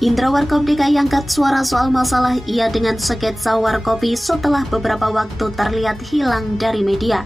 Indra Warkop DKI angkat suara soal masalah ia dengan sketsa Warkopi setelah beberapa waktu terlihat hilang dari media.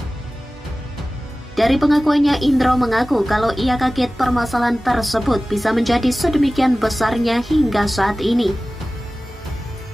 Dari pengakuannya, Indro mengaku kalau ia kaget permasalahan tersebut bisa menjadi sedemikian besarnya hingga saat ini.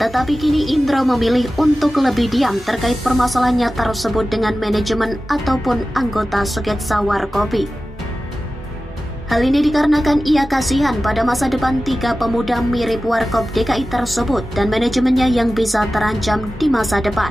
Tetapi kini Indro memilih untuk lebih diam terkait permasalahannya tersebut dengan manajemen ataupun anggota sketsa Warkopi. Hal ini dikarenakan ia kasihan pada masa depan tiga pemuda mirip Warkop DKI tersebut dan manajemennya yang bisa terancam di masa depan.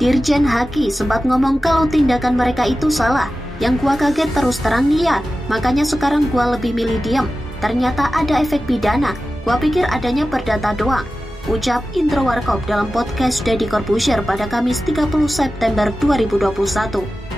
Dirjen Haki sempat ngomong kalau tindakan mereka itu salah. Yang gua kaget terus terang ya, makanya sekarang gua lebih milih diam. Ternyata ada efek pidana. Gua pikir adanya perdata doang. Ucap Intro Warkop dalam podcast Deddy Corbuzier pada Kamis 30 September 2021.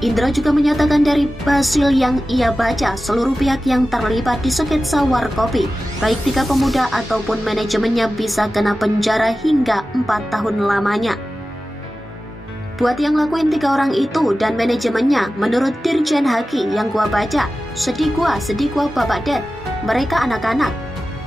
Indra juga menyatakan dari hasil yang ia baca, seluruh pihak yang terlibat di sketsa Warkopi, baik tiga pemuda ataupun manajemennya bisa kena penjara hingga empat tahun lamanya. Buat yang lakuin tiga orang itu dan manajemennya, menurut Dirjen Haki yang gua baca, sedih gua, sedih gua Bapak Ded, mereka anak-anak,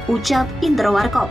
ucap Indra Warkop.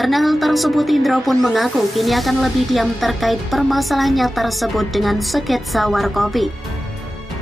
Karena hal tersebut Indro pun mengaku kini akan lebih diam terkait permasalahannya tersebut dengan sketsa Warkopi.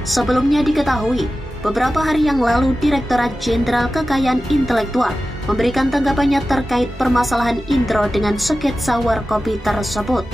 Sebelumnya diketahui, beberapa hari yang lalu Direktorat Jenderal Kekayaan Intelektual memberikan tanggapannya terkait permasalahan Indro dengan sketsa Warkopi tersebut.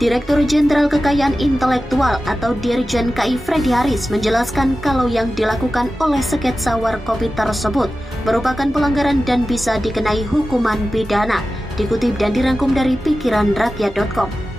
Direktur Jenderal Kekayaan Intelektual atau Dirjen KI Freddy Haris menjelaskan kalau yang dilakukan oleh sketsa warkopi tersebut merupakan pelanggaran dan bisa dikenai hukuman pidana. Dikutip dan dirangkum dari pikiranrakyat.com.